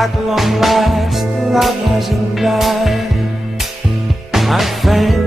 At long last, love has arrived. I thank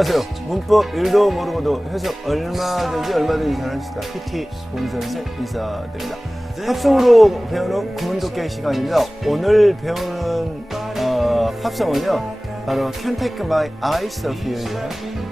안녕하세요. 문법 1도 모르고도 해석 얼마든지 얼마든지 잘할 수 있다. PT 봉선생 인사드립니다. 합성으로 배우는 구문독해 시간입니다. 오늘 배우는 어, 합성은요. 바로 Can't Take My Eyes Off You예요.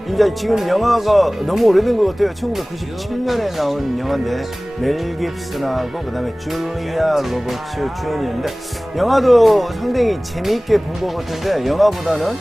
이제 지금 영화가 너무 오래된 것 같아요. 1997년에 나온 영화인데 멜 깁슨하고 그다음에 줄리아 로버츠 주연이었는데 영화도 상당히 재미있게 본 것 같은데 영화보다는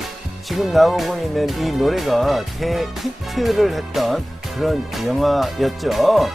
지금 나오고 있는 이 노래가 대히트를 했던 그런 영화였죠.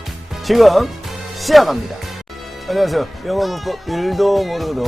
지금 시작합니다. 안녕하세요. 영어 문법 1도 모르고도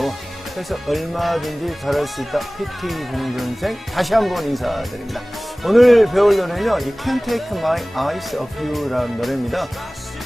해서 얼마든지 잘할 수 있다. PT 공전생 다시 한번 인사드립니다. 오늘 배울 노래는요. 이 Can't Take My Eyes Off You라는 노래입니다.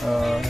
어,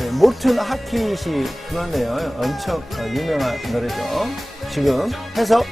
예, 모튼 하킷이 불렀네요. 엄청 어, 유명한 노래죠. 지금 해석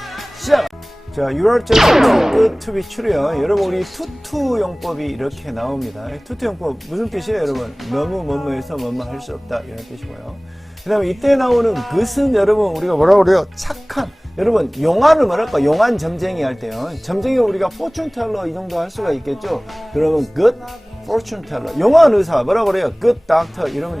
시작! 자, 6월 절끝 투비 추려 여러분 우리 투투 용법이 이렇게 나옵니다. 투투 용법 무슨 뜻이에요, 여러분? 너무 뭐뭐해서 뭐뭐 할 수 없다 이런 뜻이고요. 그 다음에 이때 나오는 것은 여러분 우리가 뭐라고 그래요? 착한. 여러분 용안을 뭐랄까? 용안 점쟁이 할 때요. 점쟁이 우리가 포춘 텔러 이 정도 할 수가 있겠죠. 그러면 good fortune teller. 용안 의사 뭐라고 그래요? good doctor 이러면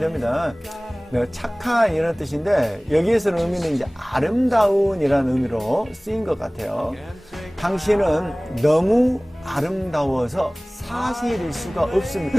됩니다. 네, 착한 이런 뜻인데 여기에서는 의미는 이제 아름다운이라는 의미로 쓰인 것 같아요. 당신은 너무 아름다워서 사실일 수가 없습니다.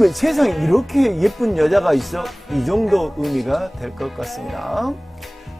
왜 세상에 이렇게 예쁜 여자가 있어? 이 정도 의미가 될 것 같습니다.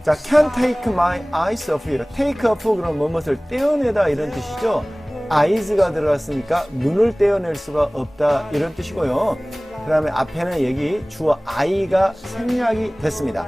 자, can take my eyes off you. take off 그럼 뭐뭇을 떼어내다 이런 뜻이죠. eyes가 들어갔으니까 눈을 떼어낼 수가 없다 이런 뜻이고요. 그 다음에 앞에는 여기 주어 I가 생략이 됐습니다.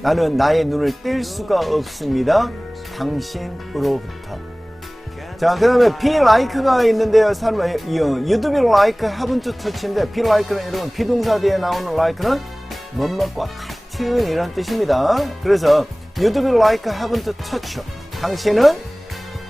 나는 나의 눈을 뗄 수가 없습니다. 당신으로부터. 자, 그 다음에 be like가 있는데요. 사람, you do be like, haven't touch인데, be like는 여러분, 비동사 뒤에 나오는 like는 뭐뭐과 같은 이런 뜻입니다. 그래서, you do be like, haven't touch. 당신은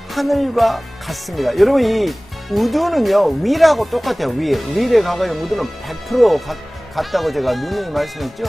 하늘과 같습니다. 여러분, 이 우드는요, 위라고 똑같아요. 위. 위에 가가지고 우드는 100% 같, 같다고 제가 누누이 말씀했죠.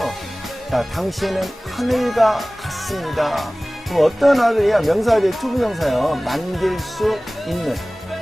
자, 당신은 하늘과 같습니다. 그럼 어떤 하늘이야? 명사 뒤에 투부정사요. 만질 수 있는,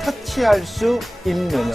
터치할 수 있는.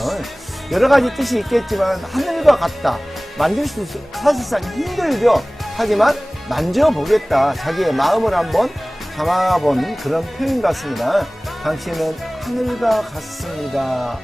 여러 가지 뜻이 있겠지만, 하늘과 같다. 만질 수. 사실상 힘들죠. 하지만, 만져보겠다. 자기의 마음을 한번 담아본 그런 표현 같습니다. 당신은 하늘과 같습니다.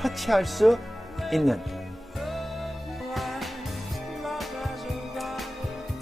터치할 수 있는.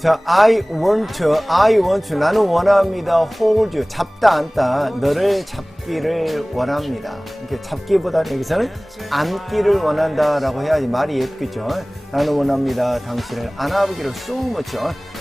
자, I want to, I want to, 나는 원합니다. hold you, 잡다, 안다. 너를 잡기를 원합니다. 이렇게 잡기보다는 여기서는 안기를 원한다라고 해야지 말이 예쁘겠죠. 나는 원합니다. 당신을 안아보기를 so much.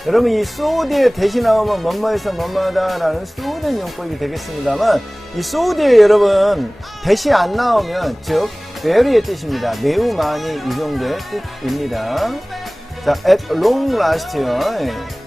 여러분, 이 so 뒤에 대신 나오면 뭐뭐에서 뭐뭐하다라는 so 된 용법이 되겠습니다만, 이 so 뒤에 여러분, 대시 안 나오면, 즉, very의 뜻입니다. 매우 많이 이 정도의 뜻입니다. 자, at long last요.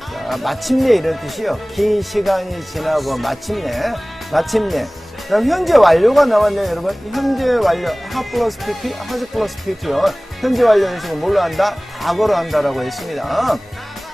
자, 마침내 이런 뜻이요. 긴 시간이 지나고 마침내, 마침내. 그럼 현재 완료가 나왔네요, 여러분. 현재 완료, have plus pp, has plus pp요. 현재 완료는 지금 뭘로 한다? 과거로 한다라고 했습니다.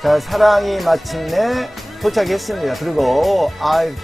자, 사랑이 마침내 도착했습니다. 그리고, I,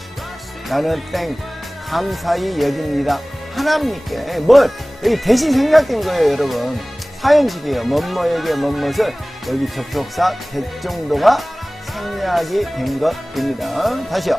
나는 땡, 감사히 여깁니다. 하나님께. 뭘? 여기 대신 생략된 거예요, 여러분. 사형식이에요. 뭐뭐에게 뭐뭇을 여기 접속사 될 정도가 생략이 된 것입니다. 다시요.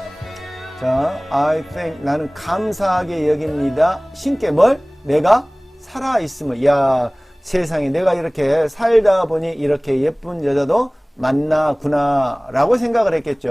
자, I think 나는 감사하게 여깁니다. 신께 뭘? 내가 살아있음을. 야, 세상에 내가 이렇게 살다 보니 이렇게 예쁜 여자도 만나구나 라고 생각을 했겠죠.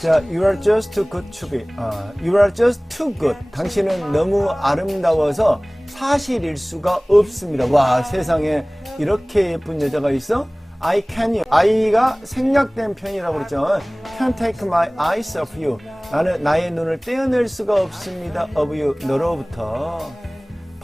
자, you are just too good to be. 아, you are just too good. 당신은 너무 아름다워서 사실일 수가 없습니다. 와, 세상에 이렇게 예쁜 여자가 있어? I can't. I가 생략된 편이라고 그랬죠. Can't take my eyes off you. 나는 나의 눈을 떼어낼 수가 없습니다. Of you. 너로부터.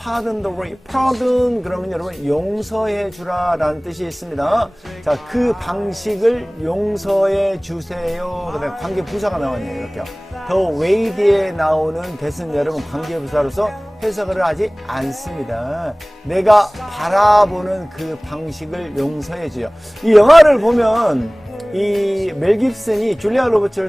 Pardon the way. Pardon 그러면 여러분 용서해 주라라는 뜻이 있습니다. 자, 그 방식을 용서해 주세요. 그다음에 관계 부사가 나왔네요. 이렇게요. 더 뒤에 나오는 대신 여러분 관계 부사로서 해석을 하지 않습니다. 내가 바라보는 그 방식을 용서해 줘요. 이 영화를 보면 이 멜 깁슨이 줄리아 로버츠를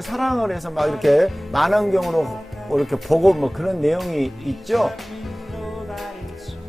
사랑을 해서 막 이렇게 만환경으로 이렇게 보고 뭐 그런 내용이 있죠.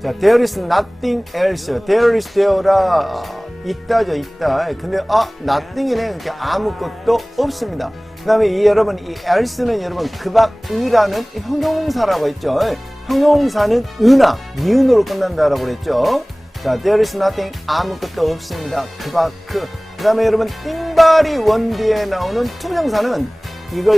자, there is nothing else. there is there라 있다죠, 있다. 근데 아, nothing이네. 그러니까 아무것도 없습니다. 그다음에 이 여러분 이 else는 여러분 그밖이라는 형용사라고 했죠. 형용사는 은하, 니은으로 끝난다라고 그랬죠. 자, there is nothing 아무것도 없습니다. 그밖 그. 그다음에 여러분 띵바리 원디에 나오는 투명사는 이걸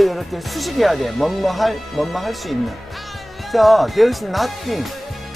이렇게 수식해야 돼. 뭐뭐할 뭐뭐 할 수 있는. 자, there is nothing.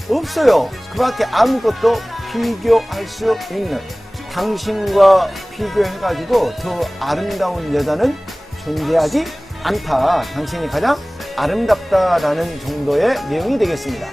없어요. 그 밖에 아무것도 비교할 수 있는. 당신과 비교해가지고 더 아름다운 여자는 존재하지 않다. 당신이 가장 아름답다라는 정도의 내용이 되겠습니다.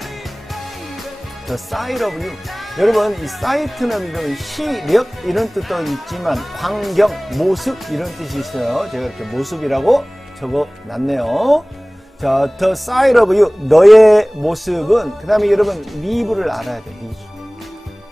The side of you. 여러분, 이 사이트는 시력 이런 뜻도 있지만 광경, 모습 이런 뜻이 있어요. 제가 이렇게 모습이라고 적어 놨네요. 자, the side of you. 너의 모습은 그 다음에 여러분 리브를 알아야 돼. 리브.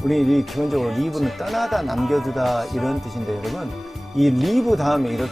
우리 이 기본적으로 리브는 떠나다 남겨두다 이런 뜻인데 여러분 이 리브 다음에 이렇게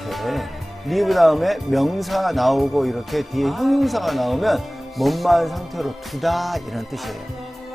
리브 다음에 명사 나오고 이렇게 뒤에 형용사가 나오면 뭔만 상태로 두다 이런 뜻이에요.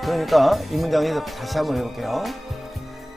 그러니까 이 문장에서 다시 한번 해볼게요.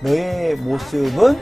너의 모습은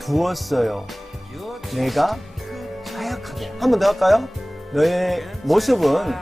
두었어요. 내가 하얗게. 한 번 더 할까요? 너의 모습은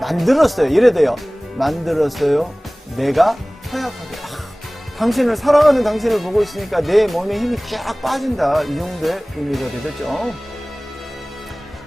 만들었어요. 이래 돼요. 만들었어요. 내가 허약하게. 아, 당신을 사랑하는 당신을 보고 있으니까 내 몸에 힘이 쫙 빠진다. 이 정도의 의미가 되겠죠.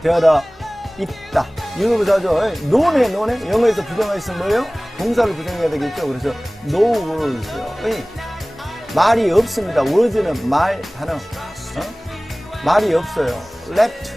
되어다 있다. 보자죠. 논에 논에 영어에서 부정할 있으면 뭐예요? 동사를 부정해야 되겠죠. 그래서 no words. 말이 없습니다. word는 말 단어. 어? 말이 없어요. left.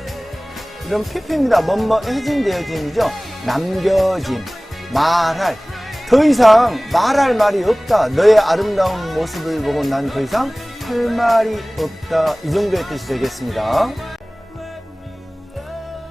이런 PP입니다. 뭐뭐 해진 되어짐이죠. 남겨짐. 말할. 더 이상 말할 말이 없다. 너의 아름다운 모습을 보고 난 더 이상 할 말이 없다. 이 정도의 뜻이 되겠습니다.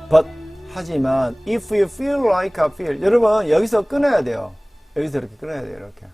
But 하지만 if you feel like I feel 여러분 여기서 끊어야 돼요. 여기서 이렇게 끊어야 돼요. 이렇게.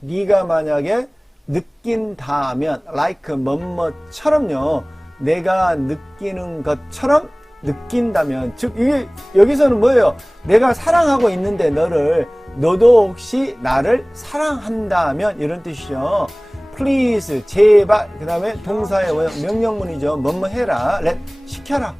네가 만약에 느낀다면 like 뭐뭐처럼요. 내가 느끼는 것처럼 느낀다면 즉 이게 여기서는 뭐예요? 내가 사랑하고 있는데 너를 너도 혹시 나를 사랑한다면 이런 뜻이죠. please 제발 그 다음에 동사의 원형, 명령문이죠. 뭐뭐 해라. let 시켜라.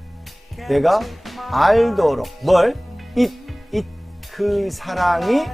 내가 알도록 뭘? it it 그 사랑이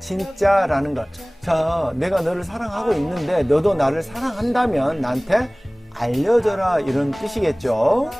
진짜라는 것. 자, 내가 너를 사랑하고 있는데 너도 나를 사랑한다면 나한테 알려줘라 이런 뜻이겠죠.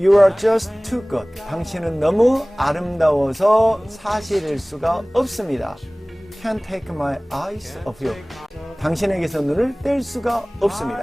You are just too good. 당신은 너무 아름다워서 사실일 수가 없습니다. Can't take my eyes off you. 당신에게서 눈을 뗄 수가 없습니다.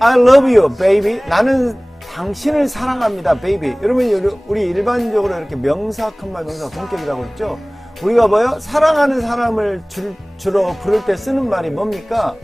I love you, baby. 나는 당신을 사랑합니다, baby. 여러분, 우리 일반적으로 이렇게 명사, 컴마, 명사, 동격이라고 했죠? 우리가 뭐요? 사랑하는 사람을 줄, 주로 부를 때 쓰는 말이 뭡니까?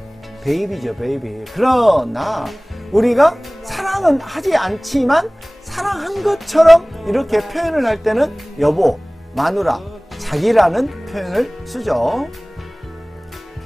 베이비죠, 베이비. 그러나 우리가 사랑은 하지 않지만 사랑한 것처럼 이렇게 표현을 할 때는 여보, 마누라, 자기라는 표현을 쓰죠.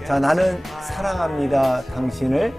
자, 나는 사랑합니다. 당신을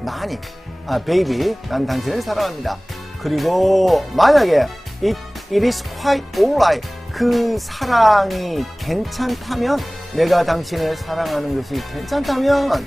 많이. 아, 베이비. 난 당신을 사랑합니다. 그리고 만약에 it, it is quite alright. 그 사랑이 괜찮다면 내가 당신을 사랑하는 것이 괜찮다면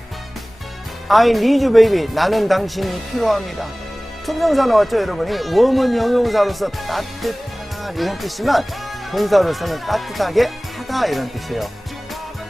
I need you baby. 나는 당신이 필요합니다. 투명사 나왔죠, 여러분이? 웜은 형용사로서 따뜻한 이런 뜻이지만 동사로서는 따뜻하게 하다 이런 뜻이에요.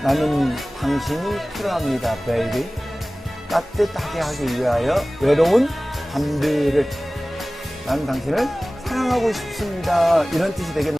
나는 당신이 필요합니다, baby. 따뜻하게 하기 위하여 외로운 밤들을 나는 당신을 사랑하고 싶습니다. 이런 뜻이 되겠네요.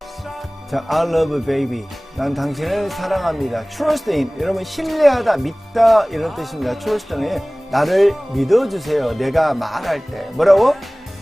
자, I love baby. 난 당신을 사랑합니다. trust in. 여러분, 신뢰하다, 믿다, 이런 뜻입니다. trust는 나를 믿어주세요. 내가 말할 때. 뭐라고?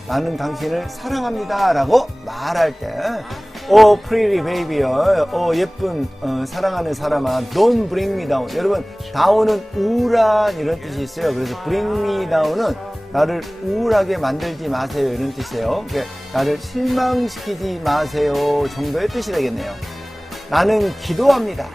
나는 당신을 사랑합니다. 라고 말할 때. 오, pretty baby요. 오, 예쁜, 어, 사랑하는 사람아. Don't bring me down. 여러분, down은 우울한 이런 뜻이 있어요. 그래서 bring me down은 나를 우울하게 만들지 마세요. 이런 뜻이에요. 그러니까 나를 실망시키지 마세요. 정도의 뜻이 되겠네요. 나는 기도합니다.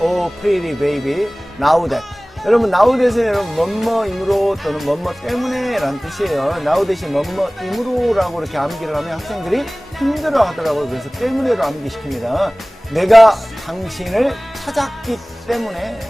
오, baby. Now that. 여러분, that은 여러분, 뭐뭐이므로 또는 뭐뭐 때문에 라는 뜻이에요. now that이 뭐뭐이므로라고 이렇게 암기를 하면 학생들이 힘들어 하더라고요. 그래서 때문에로 암기시킵니다. 내가 당신을 찾았기 때문에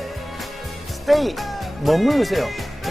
stay 머무르세요.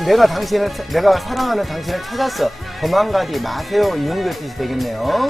내가 당신을 차- 내가 사랑하는 당신을 찾았어. 도망가지 마세요. 이 정도의 뜻이 되겠네요.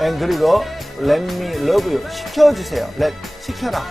And 그리고 let me love you 시켜주세요. let 시켜라.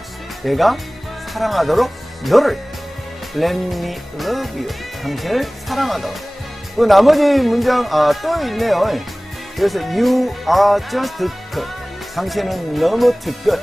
내가 사랑하도록 너를 let me love you 당신을 사랑하도록. 그 나머지 문장 아, 또 있네요. 그래서 you are just good. 당신은 너무 good.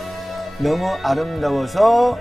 너무 아름다워서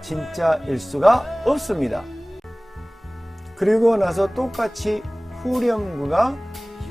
진짜일 수가 없습니다. 그리고 나서 똑같이 후렴구가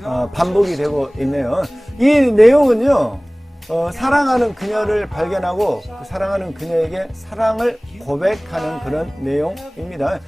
어, 반복이 되고 있네요. 이 내용은요, 어, 사랑하는 그녀를 발견하고 그 사랑하는 그녀에게 사랑을 고백하는 그런 내용입니다.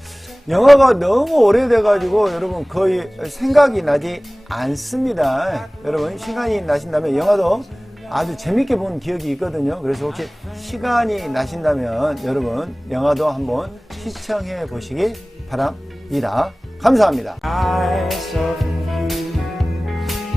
영화가 너무 오래돼가지고 여러분 거의 생각이 나지 않습니다. 여러분 시간이 나신다면 영화도 아주 재밌게 본 기억이 있거든요. 그래서 혹시 시간이 나신다면 여러분 영화도 한번 시청해 보시기 바랍니다. 감사합니다.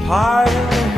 The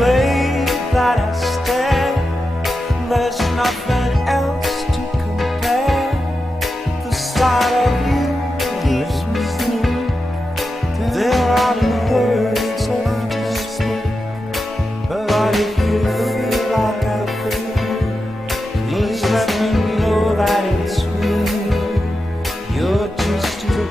way that I stand. There's nothing else.